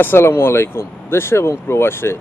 আসসালামু আলাইকুম, দেশে এবং প্রবাসে।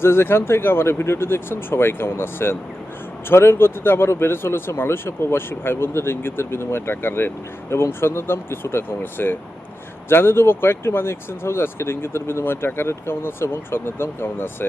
যে যেখান থেকে আমার এই ভিডিওটি দেখছেন, সবাই কেমন আছেন? ঝড়ের গতিতে আবারও বেড়ে চলেছে মালয়েশিয়া প্রবাসী ভাই বোনদের ইঙ্গিতের বিনিময়ে টাকার রেট এবং স্বর্ণের দাম কিছুটা কমেছে। জানিয়ে দেবো, কয়েকটি মানি এক্সচেঞ্জ হাউস আজকের ইঙ্গিতের বিনিময়ে টাকার রেট কেমন আছে এবং স্বর্ণের দাম কেমন আছে?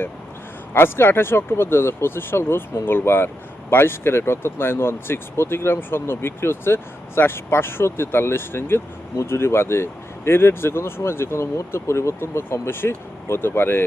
আজকে আঠাশে অক্টোবর দু হাজার পঁচিশ সাল, রোজ মঙ্গলবার। বাইশ ক্যারেট, অর্থাৎ নাইন ওয়ান সিক্স প্রতি গ্রাম স্বর্ণ বিক্রি হচ্ছে চার পাঁচশো তেতাল্লিশ রিঙ্গিত মজুরি বাদে। এই রেট যে কোনো সময় যে কোনো মুহূর্তে পরিবর্তন বা কম বেশি হতে পারে।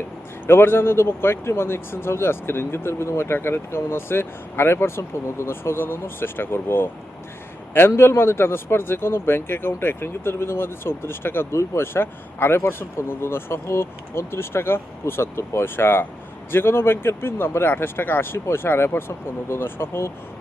এবার জানিয়ে দেবো কয়েকটি মানি এক্সচেঞ্জ হাউসে আজকের ইঙ্গিতের বিনিময়ে টাকা রেট কেমন আছে, আড়াই পার্সেন্ট প্রণোদনা সহ জানানোর চেষ্টা করব। অ্যানুয়াল মানি ট্রান্সফার যে কোনো ব্যাঙ্ক অ্যাকাউন্টে এক রিঙ্গিতের বিনিময়ে দিচ্ছে উনত্রিশ টাকা, দুই পয়সা, আড়াই পার্সেন্ট পনেরো প্রণোদনা সহ উনত্রিশ টাকা, পঁচাত্তর পয়সা। যে কোনো ব্যাংকের পিন নাম্বারে আঠাশ টাকা, আশি পয়সা, আড়াই পার্সেন্ট পনেরো প্রণোদনা সহ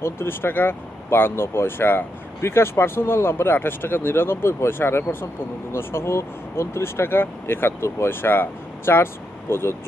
উনত্রিশ টাকা বাহান্ন পয়সা। বিকাশ পার্সোনাল নাম্বারে আঠাশ টাকা নিরানব্বই পয়সা, আড়াই পার্সেন্ট প্রণোদনা সহ উনত্রিশ টাকা একাত্তর পয়সা। চার্জ প্রযোজ্য।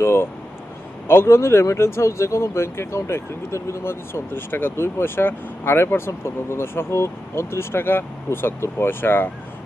অগ্রণী রেমিটেন্স হাউস যে কোনো ব্যাঙ্ক অ্যাকাউন্টে এক রিঙ্গিতের বিনিময়ে দিচ্ছে উনত্রিশ টাকা দুই পয়সা, আড়াই পার্সেন্ট প্রণোদনা সহ উনত্রিশ টাকা পঁচাত্তর পয়সা।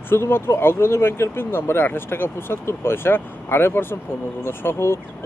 শুধুমাত্র অগ্রণী ব্যাংকের পিন নাম্বারে আঠাশ টাকা পঁচাত্তর পয়সা, আড়াই পার্সেন্ট প্রণোদনা সহ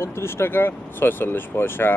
উনত্রিশ টাকা ছয়চল্লিশ পয়সা।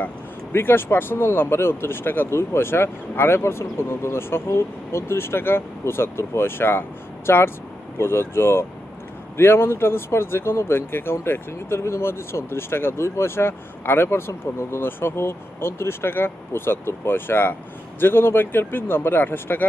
বিকাশ পার্সোনাল নাম্বারে উনত্রিশ টাকা, দুই পয়সা, আড়াই পার্সেন্ট প্রণোদনা সহ উনত্রিশ টাকা, পঁচাত্তর পয়সা। চার্জ প্রযোজ্য। রিয়া মানি ট্রান্সফার যে কোনো ব্যাংক অ্যাকাউন্টে এক রিঙ্গিতের বিনিময়ে দিচ্ছে উনত্রিশ টাকা, দুই পয়সা, আড়াই পার্সেন্ট প্রণোদনা সহ উনত্রিশ টাকা, পঁচাত্তর পয়সা। যে কোনো ব্যাংকের পিন নাম্বারে আঠাশ টাকা,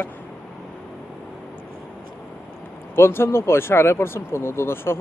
পঞ্চান্ন পয়সা, আড়াই পার্সেন্ট প্রণোদনা সহ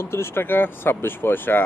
উনত্রিশ টাকা, ছাব্বিশ পয়সা।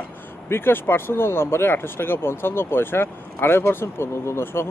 বিকাশ পার্সোনাল নাম্বারে আঠাশ টাকা পঞ্চান্ন পয়সা, আড়াই পার্সেন্ট প্রণোদনা সহ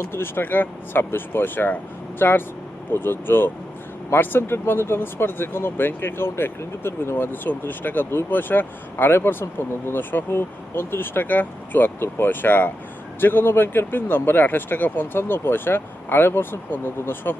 উনত্রিশ টাকা ছাব্বিশ পয়সা। চার্জ প্রযোজ্য। মার্সেন্টেড মানি ট্রান্সফার যে কোনো ব্যাঙ্ক অ্যাকাউন্টে এক রিঙ্গিতের বিনিময়ে দিচ্ছে উনত্রিশ টাকা দুই পয়সা, আড়াই পার্সেন্ট প্রণোদনা সহ উনত্রিশ টাকা চুয়াত্তর পয়সা। যে কোনো ব্যাংকের পিন নাম্বারে আঠাশ টাকা পঞ্চান্ন পয়সা, আড়াই পার্সেন্ট প্রণোদনা সহ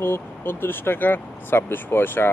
উনত্রিশ টাকা ছাব্বিশ পয়সা।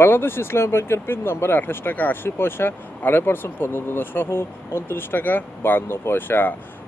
বাংলাদেশ ইসলামী ব্যাংকের পিন নাম্বারে আঠাশ টাকা আশি পয়সা আড়াই পার্সেন্ট প্রণোদনা সহ উনত্রিশ টাকা বাহান্ন পয়সা।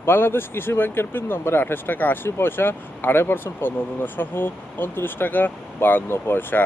বাংলাদেশ কৃষি ব্যাংকের পিন নাম্বারে আঠাশ টাকা আশি পয়সা, আড়াই পার্সেন্ট প্রণোদনা সহ উনত্রিশ টাকা বাহান্ন পয়সা।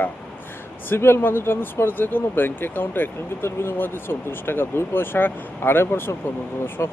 সিবিএল মানি ট্রান্সফার যে কোনো ব্যাঙ্ক অ্যাকাউন্টে এক রিঙ্গিতের বিনিময়ে দিচ্ছে উনত্রিশ টাকা দুই পয়সা, আড়াই পার্সেন্ট প্রণোদনা সহ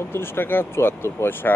উনত্রিশ টাকা চুয়াত্তর পয়সা।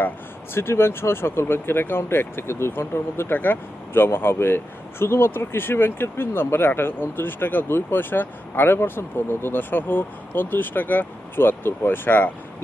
সিটি ব্যাংক সহ সকল ব্যাংকের অ্যাকাউন্টে এক থেকে দুই ঘণ্টার মধ্যে টাকা জমা হবে। শুধুমাত্র কৃষি ব্যাংকের পিন নাম্বারে উনত্রিশ টাকা, দুই পয়সা, আড়াই পার্সেন্ট প্রণোদনা সহ উনত্রিশ টাকা, চুয়াত্তর পয়সা।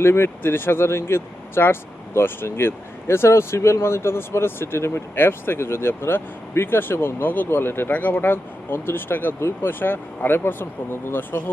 লিমিট তিরিশ হাজার ইঙ্গিত চার্জ দশ রিঙ্গিত। এছাড়াও সিবিএল মানি ট্রান্সফারের সিটি লিমিট অ্যাপস থেকে যদি আপনারা বিকাশ এবং নগদ ওয়ালেটে টাকা পাঠান, উনত্রিশ টাকা, দুই পয়সা, আড়াই পার্সেন্ট প্রণোদনা সহ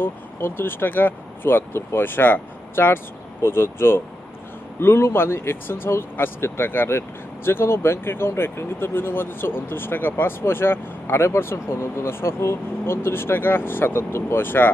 উনত্রিশ টাকা, চুয়াত্তর পয়সা। চার্জ প্রযোজ্য। লুলু মানি এক্সচেঞ্জ হাউস, আজকের টাকা রেট। যে কোনো ব্যাঙ্ক অ্যাকাউন্টে এক বিনিময়ে দিচ্ছে উনত্রিশ টাকা পাঁচ পয়সা, আড়াই পার্সেন্ট প্রণোদনা সহ উনত্রিশ টাকা সাতাত্তর পয়সা।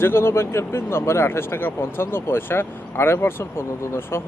যে কোনো ব্যাংকের পিন নাম্বারে আঠাশ টাকা পঞ্চান্ন পয়সা, আড়াই পার্সেন্ট প্রণোদনা সহ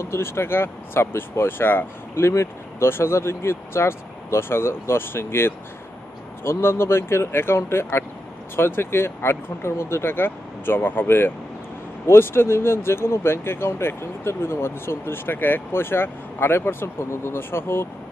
উনত্রিশ টাকা ছাব্বিশ পয়সা। লিমিট দশ হাজার রিঙ্গিত, চার্জ দশ হাজার, দশ রিঙ্গিত। অন্যান্য ব্যাংকের অ্যাকাউন্টে আট, ছয় থেকে আট ঘণ্টার মধ্যে টাকা জমা হবে। ওয়েস্টার্ন ইউনিয়ন যে কোনো ব্যাংক অ্যাকাউন্টে এক রিঙ্গিতের বিনিময়ে দিচ্ছে উনত্রিশ টাকা, এক পয়সা, আড়াই পার্সেন্ট প্রণোদনা সহ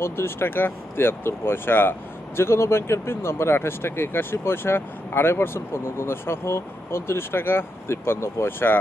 উনত্রিশ টাকা, তিয়াত্তর পয়সা। যে কোনো ব্যাংকের পিন নাম্বারে আঠাশ টাকা, একাশি পয়সা, আড়াই পার্সেন্ট প্রণোদনা সহ উনত্রিশ টাকা, তিপ্পান্ন পয়সা।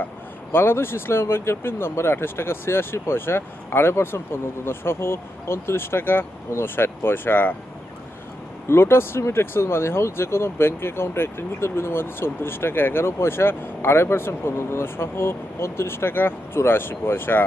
বাংলাদেশ ইসলামী ব্যাংকের পিন নাম্বারে আঠাশ টাকা, ছিয়াশি পয়সা, আড়াই পার্সেন্ট প্রণোদনা সহ উনত্রিশ টাকা উনষাট পয়সা। Lotus remit exchange money house যে কোনো ব্যাংক অ্যাকাউন্টে এক রিঙ্গিতের বিনিময়ে দিচ্ছে উনত্রিশ টাকা, এগারো পয়সা, আড়াই পার্সেন্ট প্রণোদনা সহ উনত্রিশ টাকা চুরাশি পয়সা।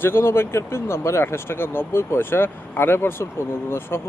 যে কোনো ব্যাংকের পিন নাম্বারে আঠাশ টাকা, নব্বই পয়সা, আড়াই পার্সেন্ট প্রণোদনা সহ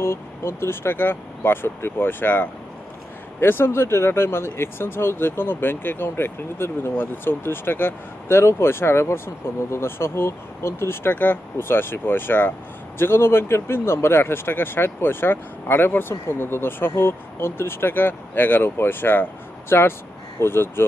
উনত্রিশ টাকা, বাষট্টি পয়সা। এস এম জে টেরাটাই মানে এক্সচেঞ্জ হাউস যে কোনো ব্যাংক অ্যাকাউন্টে এক রিঙ্গিতের বিনিময়ে দিচ্ছে উনত্রিশ টাকা, তেরো পয়সা, আড়াই পার্সেন্ট প্রণোদনা সহ উনত্রিশ টাকা, পঁচাশি পয়সা। যে কোনো ব্যাংকের পিন নাম্বারে আঠাশ টাকা, ষাট পয়সা, আড়াই পার্সেন্ট প্রণোদনা সহ উনত্রিশ টাকা, এগারো পয়সা। চার্জ প্রযোজ্য।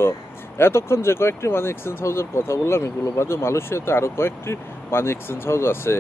এতক্ষণ যে কয়েকটি মানি এক্সচেঞ্জ হাউসের কথা বললাম, এগুলো বাদে মালয়েশিয়াতে আরও কয়েকটি মানি এক্সচেঞ্জ হাউস আছে।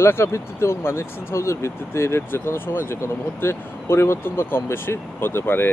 এলাকা ভিত্তিতে এবং মানি এক্সচেঞ্জ হাউসের ভিত্তিতে এই রেট যে কোনো সময় যে কোনো মুহূর্তে পরিবর্তন বা কম বেশি হতে পারে।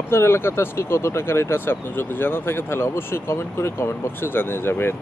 আপনার এলাকাতে আজকে কত টাকা রেট আছে, আপনি যদি জানা থাকে, তাহলে অবশ্যই কমেন্ট করে কমেন্ট বক্সে জানিয়ে যাবেন।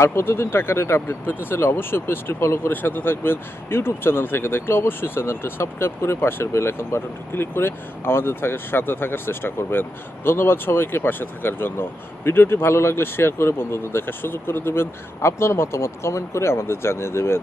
আর প্রতিদিন টাকা রেট আপডেট পেতে চাইলে অবশ্যই পেজটি ফলো করে সাথে থাকবেন। ইউটিউব চ্যানেল থেকে দেখলে অবশ্যই চ্যানেলটি সাবস্ক্রাইব করে পাশের বেল আইকন বাটনটি ক্লিক করে আমাদের সাথে থাকার চেষ্টা করবেন। ধন্যবাদ সবাইকে পাশে থাকার জন্য। ভিডিওটি ভালো লাগলে শেয়ার করে বন্ধুদের দেখার সুযোগ করে দেবেন। আপনার মতামত কমেন্ট করে আমাদের জানিয়ে দেবেন।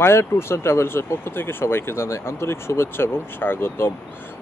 মায়া ট্যুরস অ্যান্ড ট্রাভেলসের পক্ষ থেকে সবাইকে জানাই আন্তরিক শুভেচ্ছা এবং স্বাগতম।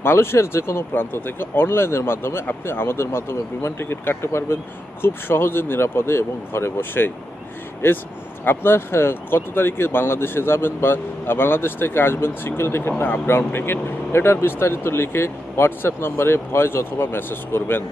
মালয়েশিয়ার যে কোনো প্রান্ত থেকে অনলাইনের মাধ্যমে আপনি আমাদের মাধ্যমে বিমান টিকিট কাটতে পারবেন খুব সহজে, নিরাপদে এবং ঘরে বসেই। এস, আপনার কত তারিখে বাংলাদেশে যাবেন বা বাংলাদেশ থেকে আসবেন সিঙ্গেল টিকিট না আপ ডাউন টিকিট, এটার বিস্তারিত লিখে হোয়াটসঅ্যাপ নাম্বারে ভয়েস অথবা মেসেজ করবেন।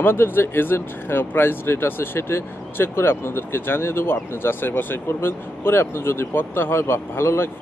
আমাদের যে এজেন্ট প্রাইস রেট আছে সেটা চেক করে আপনাদেরকে জানিয়ে দেবো, আপনি যাচাই বাছাই করবেন, করে আপনি যদি পত্তা হয় বা ভালো লাগে,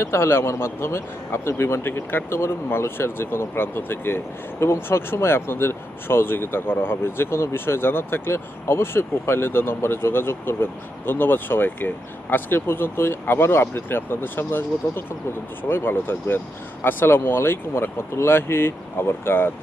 এ তাহলে আমার মাধ্যমে আপনি বিমান টিকিট কাটতে পারবেন মালয়েশিয়ার যে কোনো প্রান্ত থেকে। এবং সবসময় আপনাদের সহযোগিতা করা হবে। যে কোনো বিষয়ে জানার থাকলে অবশ্যই প্রোফাইলে দেওয়া নম্বরে যোগাযোগ করবেন। ধন্যবাদ সবাইকে। আজকের পর্যন্তই আবারও আপডেট নিয়ে আপনাদের সামনে আসব। ততক্ষণ পর্যন্ত সবাই ভালো থাকবেন। আসসালামু আলাইকুম রহমতুল্লাহি আবরকাত